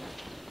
はい。